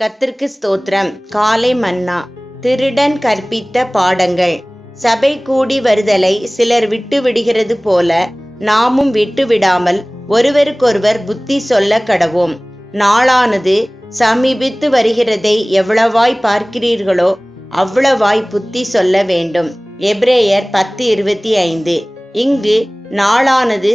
கத்திற்கு ஸ்தோத்திரம். காலை மன்னா. திருடன் கற்பித்த பாடங்கள். சபை கூடி வருதலை சிலர் விட்டு விடுகிறது போல நாமும் விட்டு விடாமல் ஒருவருக்கொருவர் புத்தி சொல்ல கடவோம். நாளானது சமீபித்து வருகிறதை எவ்வளவாய் பார்க்கிறீர்களோ அவ்வளவாய் புத்தி சொல்ல வேண்டும். எப்ரேயர் பத்து இருபத்தி ஐந்து. இங்கு நாளானது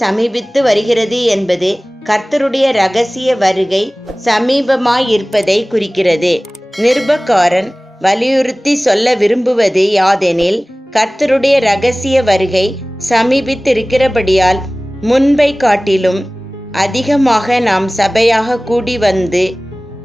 சமீபித்து வருகிறது என்பது கர்த்தருடைய ரகசிய வருகை சமீபமாயிருப்பதை குறிக்கிறது. நிருபக்காரன் வலியுறுத்தி சொல்ல விரும்புவது யாதெனில் கர்த்தருடைய ரகசிய வருகை சமீபித்திருக்கிறபடியால் முன்பை காட்டிலும் அதிகமாக நாம் சபையாக கூடி வந்து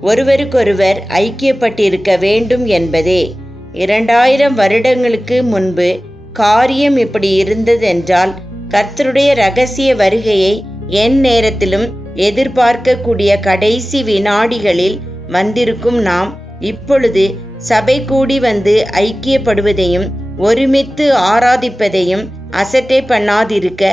ஒருவருக்கொருவர் ஐக்கியப்பட்டிருக்க வேண்டும் என்பதே. இரண்டாயிரம் வருடங்களுக்கு முன்பு காரியம் இப்படி இருந்ததென்றால் கர்த்தருடைய ரகசிய வருகையை என் நேரத்திலும் எதிர்பார்க்கக்கூடிய கடைசி வினாடிகளில் வந்திருக்கும் நாம் இப்பொழுது சபை கூடி வந்து ஐக்கியப்படுவதையும் ஒருமித்து ஆராதிப்பதையும் அசட்டை பண்ணாதிருக்க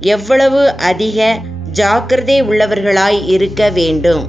எவ்வளவு அதிக ஜாக்கிரதை உள்ளவர்களாய் இருக்க வேண்டும்.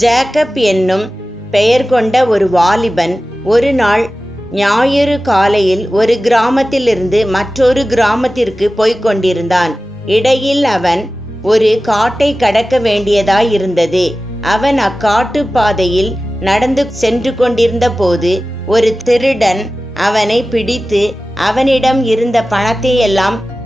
ஜேக்கப் என்னும் பெயர் கொண்ட ஒரு வாலிபன் ஒரு நாள் ஞாயிறு காலையில் ஒரு கிராமத்திலிருந்து மற்றொரு கிராமத்திற்கு போய்க் கொண்டிருந்தான். இடையில் அவன் ஒரு காட்டை கடக்க வேண்டியதாய் இருந்தது அவன் அக்காட்டு பாதையில் நடந்து சென்று கொண்டிருந்த போது ஒரு திருடன் அவனை பிடித்து அவனிடம் இருந்த பணத்தை எல்லாம்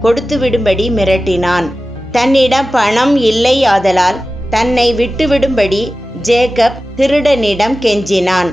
கொடுத்து விடும்படி மிரட்டினான். தன்னிடம் பணம் இல்லையாதலால் தன்னை விட்டுவிடும்படி ஜேக்கப் திருடனிடம் கெஞ்சினான்.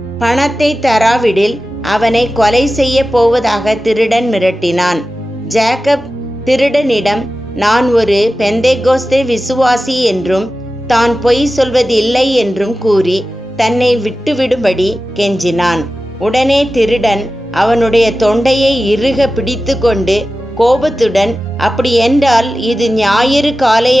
பணத்தை தராவிடில் அவனை கொலை செய்ய போவதாக திருடன் மிரட்டினான். ஜேக்கப் திருடனிடம் நான் ஒரு பெந்தைகோஸ்தே விசுவாசி என்றும் தான் பொய் சொல்வதில்லை என்றும் கூறி தன்னை விட்டுவிடும்படி கெஞ்சினான். உடனே திருடன் அவனுடைய தொண்டையை இறுக பிடித்து கொண்டு கோபத்துடன் அப்படி என்றால் இது ஞாயிறு காலை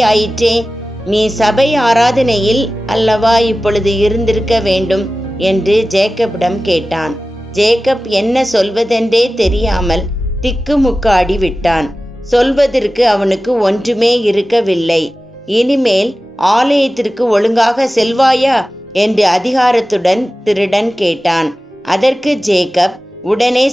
ஆயிற்றே நீ சபை ஆராதனையில் அல்லவா இப்பொழுது இருந்திருக்க வேண்டும் என்று ஜேக்கப்பிடம் கேட்டான். ஜேக்கப் என்ன சொல்வதென்றே தெரியாமல் திக்குமுக்காடி விட்டான். சொல்வதற்கு அவனுக்கு ஒன்றுமே இருக்கவில்லை. இனிமேல் ஆலயத்திற்கு ஒழுங்காக செல்வாயா? என்று அதிகாரத்துடன் திருடன் கேட்டான். அதற்கு ஜேக்கப் உடனே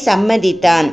சம்மதித்தான்.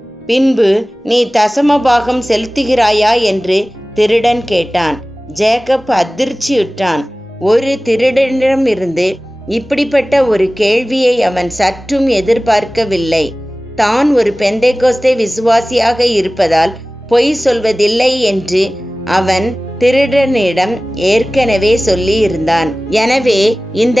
பின்பு நீ தசமபாகம் செலுத்துகிறாயா? என்று திருடன் கேட்டான். ஜேக்கப் அதிர்ச்சியுற்றான். ஒரு திருடனிடமிருந்து இப்படிப்பட்ட ஒரு கேள்வியை அவன் சற்றும் எதிர்பார்க்கவில்லை. தான் ஒரு பெந்தைகோஸ்தே விசுவாசியாக இருப்பதால் பொய் சொல்வதில்லை என்று அவன் திருடனிடம் ஏற்கனவே சொல்லி இருந்தான் எனவே இந்த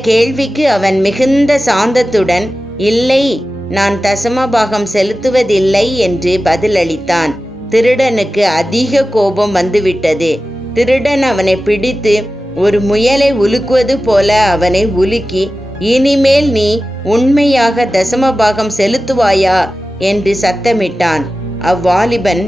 கேள்விக்கு அவன் மிகுந்த சாந்தத்துடன் இல்லை நான் தசமபாகம் செலுத்துவதில்லை என்று பதிலளித்தான். திருடனுக்கு அதிக கோபம் வந்துவிட்டது. திருடன் அவனை பிடித்து ஒரு முயலை உலுக்குவது போல அவனை உலுக்கி இனிமேல் நீ உண்மையாக தசமபாகம் செலுத்துவாயா? என்று சத்தமிட்டான். அவ்வாலிபன்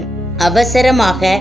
அவசரமாக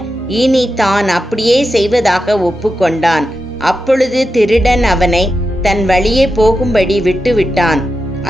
இனி தான் அப்படியே செய்வதாக ஒப்புக்கொண்டான். அப்பொழுது திருடன் அவனை தன் வழியே போகும்படி விட்டுவிட்டான்.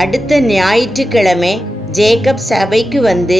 அடுத்த ஞாயிற்றுக்கிழமை ஜேக்கப் சபைக்கு வந்து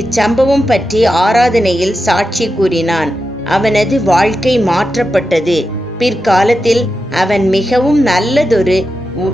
இச்சம்பவம் பற்றி ஆராதனையில் சாட்சி கூறினான். அவனது வாழ்க்கை மாற்றப்பட்டது. பிற்காலத்தில் அவன் மிகவும் நல்லதொரு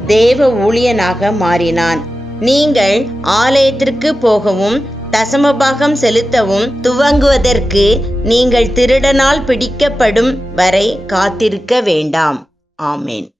தேவ ஊழியனாக மாறினான். நீங்கள் ஆலயத்திற்கு போகவும் தசமபாகம் செலுத்தவும் துவங்குவதற்கு நீங்கள் திருடனால் பிடிக்கப்படும் வரை காத்திருக்க வேண்டாம். ஆமேன்.